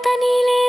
தனிலே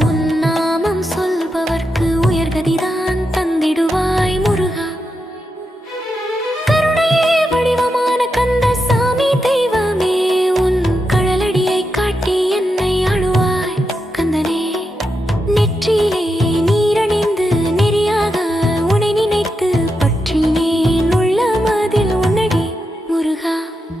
감.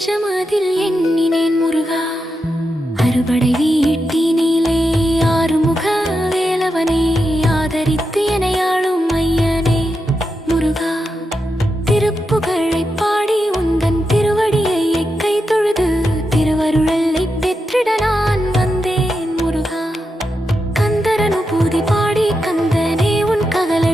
நெஞ்சமதில் எண்ணினேன் முருகா. அறுபடை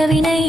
வினை